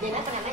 llena con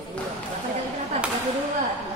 dua. Kadang-kadang dapat 32.